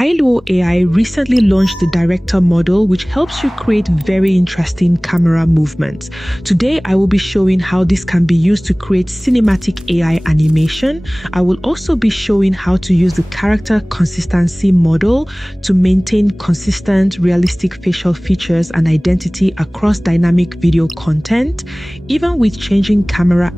Hailuo AI recently launched the director model, which helps you create very interesting camera movements. Today, I will be showing how this can be used to create cinematic AI animation. I will also be showing how to use the character consistency model to maintain consistent, realistic facial features and identity across dynamic video content, even with changing camera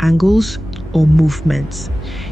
angles or movements.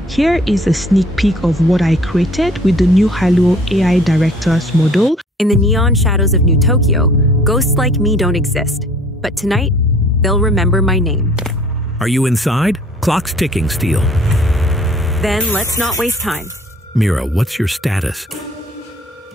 Here is a sneak peek of what I created with the new Hailuo AI Directors model. In the neon shadows of New Tokyo, ghosts like me don't exist. But tonight, they'll remember my name. Are you inside? Clock's ticking, Steel. Then let's not waste time. Mira, what's your status?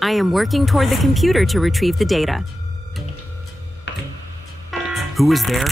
I am working toward the computer to retrieve the data. Who is there?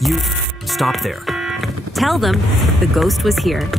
You. Stop there. Tell them the ghost was here.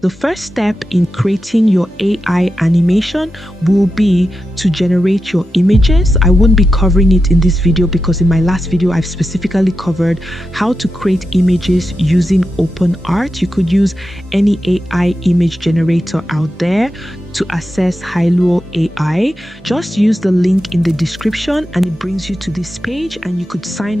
The first step in creating your AI animation will be to generate your images. I won't be covering it in this video because in my last video, I've specifically covered how to create images using OpenArt. You could use any AI image generator out there to access Hailuo AI, just use the link in the description and it brings you to this page and you could sign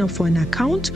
up for an account.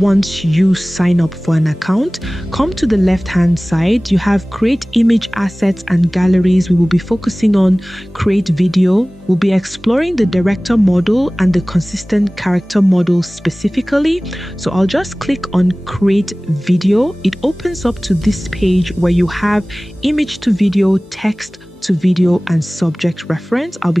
Once you sign up for an account, come to the left hand side, you have create image assets and galleries. We will be focusing on create video. We'll be exploring the director model and the consistent character model specifically. So I'll just click on create video. It opens up to this page where you have image to video, text, to video and subject reference. I'll be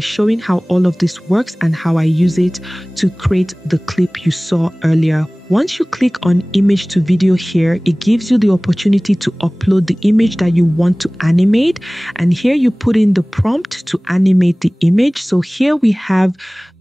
showing how all of this works and how I use it to create the clip you saw earlier. Once you click on image to video here, it gives you the opportunity to upload the image that you want to animate. And here you put in the prompt to animate the image. So here we have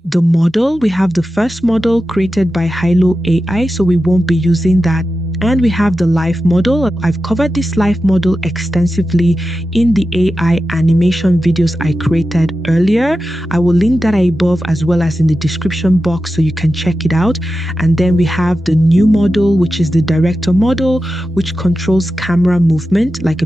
the model. We have the first model created by Hailuo AI, so we won't be using that and we have the live model. I've covered this live model extensively in the AI animation videos I created earlier. I will link that above as well as in the description box so you can check it out. And then we have the new model, which is the director model, which controls camera movement like a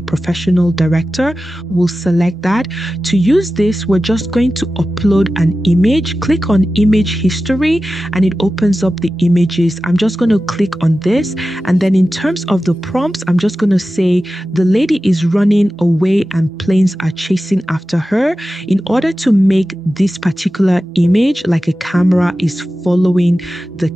professional director. We'll select that. To use this, we're just going to upload an image. Click on image history and it opens up the images. I'm just going to click on this and then in terms of the prompts, I'm just going to say the lady is running away and planes are chasing after her. In order to make this particular image like a camera is following the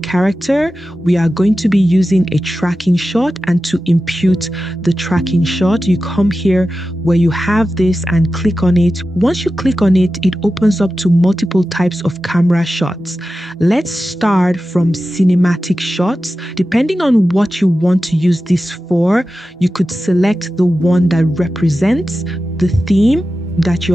character, we are going to be using a tracking shot and to impute the tracking shot, you come here where you have this and click on it. Once you click on it, it opens up to multiple types of camera shots. Let's start from cinematic shots. Depending on what you want to use this for, you could select the one that represents the theme that you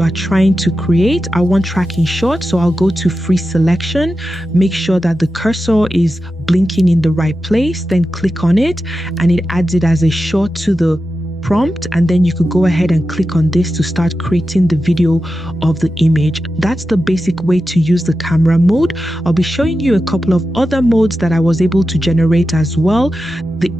are trying to create. I want tracking short, so I'll go to free selection, make sure that the cursor is blinking in the right place, then click on it and it adds it as a short to the prompt and then you could go ahead and click on this to start creating the video of the image. That's the basic way to use the camera mode. I'll be showing you a couple of other modes that I was able to generate as well. The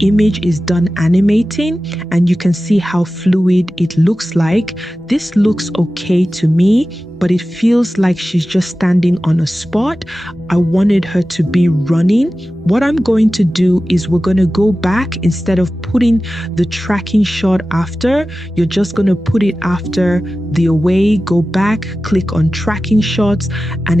image is done animating and you can see how fluid it looks like. This looks okay to me but it feels like she's just standing on a spot. I wanted her to be running. What I'm going to do is we're going to go back instead of putting the tracking shot after, you're just going to put it after the away, go back, click on tracking shots, and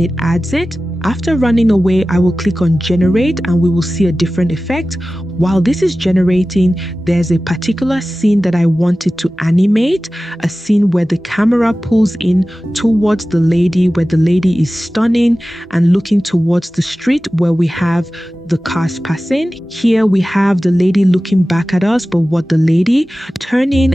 it adds it. After running away, I will click on generate and we will see a different effect. While this is generating, there's a particular scene that I wanted to animate, a scene where the camera pulls in towards the lady, where the lady is stunning and looking towards the street where we have the cars passing. Here we have the lady looking back at us, but what the lady turning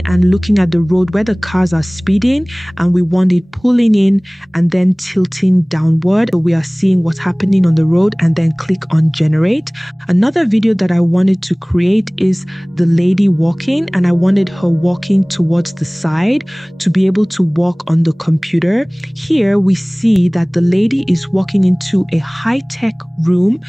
and looking at the road where the cars are speeding and we want it pulling in and then tilting downward. So We are seeing what's happening on the road and then click on generate. Another video that I wanted wanted to create is the lady walking, and I wanted her walking towards the side to be able to walk on the computer. Here we see that the lady is walking into a high tech room,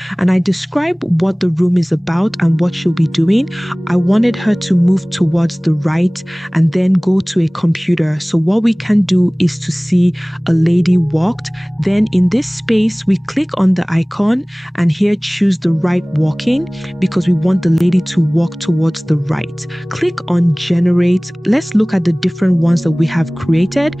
and I describe what the room is about and what she'll be doing. I wanted her to move towards the right and then go to a computer. So, what we can do is to see a lady walked. Then, in this space, we click on the icon and here choose the right walking because we want the lady to walk towards the right. Click on generate. Let's look at the different ones that we have created.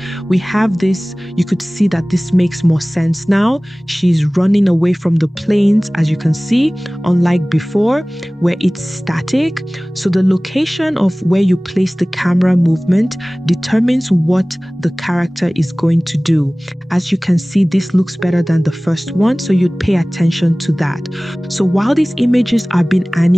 We have this, you could see that this makes more sense now. She's running away from the planes, as you can see, unlike before where it's static. So the location of where you place the camera movement determines what the character is going to do. As you can see, this looks better than the first one, so you'd pay attention to that. So while these images are being animated,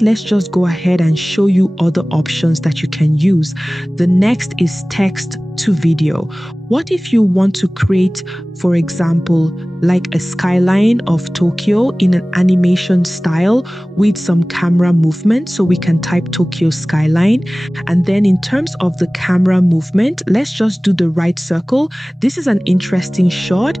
let's just go ahead and show you other options that you can use. The next is text to video. What if you want to create, for example, like a skyline of Tokyo in an animation style with some camera movement? So we can type Tokyo skyline. And then in terms of the camera movement, let's just do the right circle. This is an interesting shot.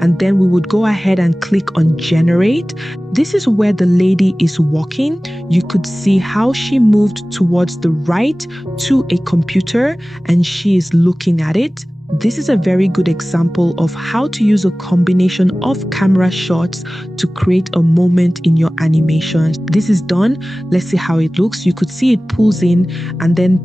And then we would go ahead and click on generate. This is where the lady is walking. You could see how she moved towards the right to a computer and she is looking at it. This is a very good example of how to use a combination of camera shots to create a moment in your animation. This is done. Let's see how it looks. You could see it pulls in and then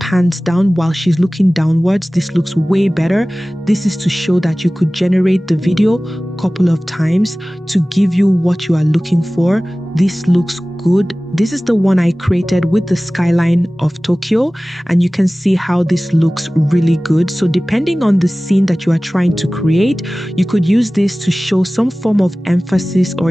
pans down while she's looking downwards. This looks way better. This is to show that you could generate the video a couple of times to give you what you are looking for. This looks good. This is the one I created with the skyline of Tokyo, and you can see how this looks really good. So, depending on the scene that you are trying to create, you could use this to show some form of emphasis or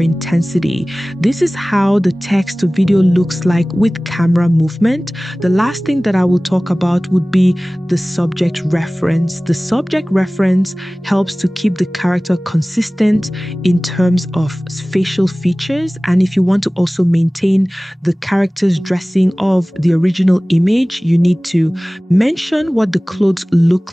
intensity. This is how the text to video looks like with camera movement. The last thing that I will talk about would be the subject reference. The subject reference helps to keep the character consistent in terms of facial features, and if you want to also maintain maintain the character's dressing of the original image, you need to mention what the clothes look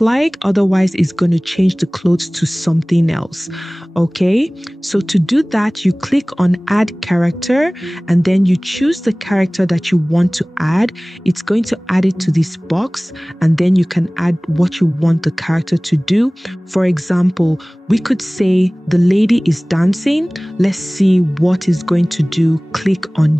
like. Otherwise, it's going to change the clothes to something else. Okay, so to do that, you click on add character and then you choose the character that you want to add. It's going to add it to this box and then you can add what you want the character to do. For example, we could say the lady is dancing. Let's see what is going to do. Click on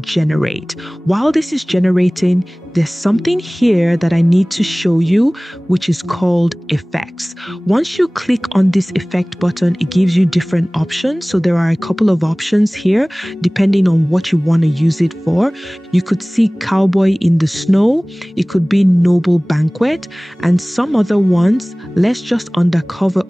generate. While this is generating, there's something here that I need to show you, which is called effects. Once you click on this effect button, it gives you different options. So there are a couple of options here, depending on what you want to use it for. You could see Cowboy in the Snow, it could be Noble Banquet, and some other ones. Let's just undercover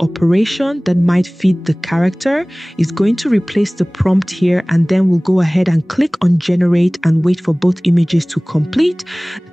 operation that might fit the character is going to replace the prompt here, and then we'll go ahead and click on generate and wait for both images to complete.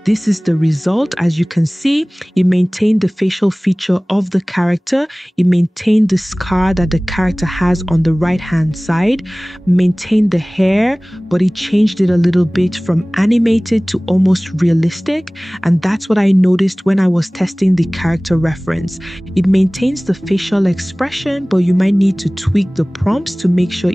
This is the result. As you can see, it maintained the facial feature of the character. It maintained the scar that the character has on the right hand side, maintained the hair, but it changed it a little bit from animated to almost realistic. And that's what I noticed when I was testing the character reference. It maintains the facial expression, but you might need to tweak the prompts to make sure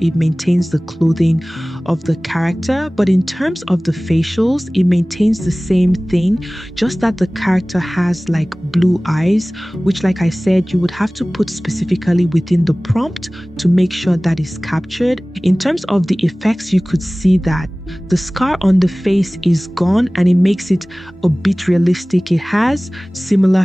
it maintains the clothing of the character. But in terms of the facials, it maintains the same same thing, just that the character has like blue eyes, which, like I said, you would have to put specifically within the prompt to make sure that is captured. In terms of the effects, you could see that the scar on the face is gone and it makes it a bit realistic. It has similar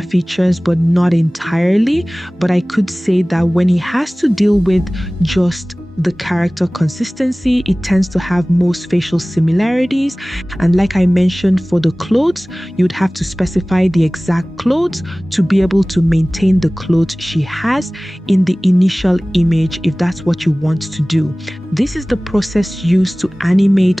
features, but not entirely. But I could say that when he has to deal with just the character consistency. It tends to have most facial similarities. And like I mentioned, for the clothes, you'd have to specify the exact clothes to be able to maintain the clothes she has in the initial image if that's what you want to do. This is the process used to animate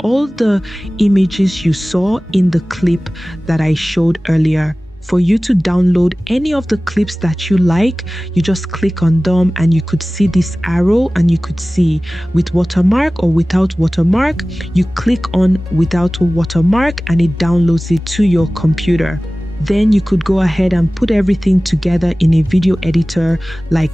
all the images you saw in the clip that I showed earlier for you to download any of the clips that you like. You just click on them and you could see this arrow and you could see with watermark or without watermark. You click on without watermark and it downloads it to your computer. Then you could go ahead and put everything together in a video editor like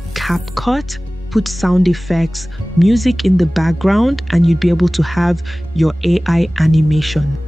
CapCut put sound effects, music in the background, and you'd be able to have your AI animation.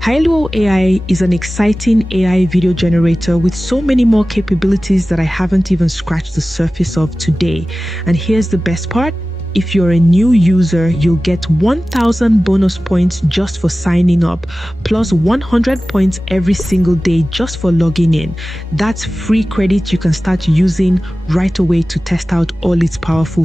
Hailuo AI is an exciting AI video generator with so many more capabilities that I haven't even scratched the surface of today. And here's the best part if you're a new user, you'll get 1000 bonus points just for signing up, plus 100 points every single day just for logging in. That's free credit you can start using right away to test out all its powerful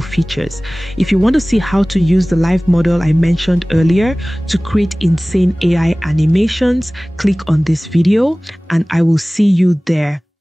features. If you want to see how to use the live model I mentioned earlier to create insane AI animations, click on this video and I will see you there.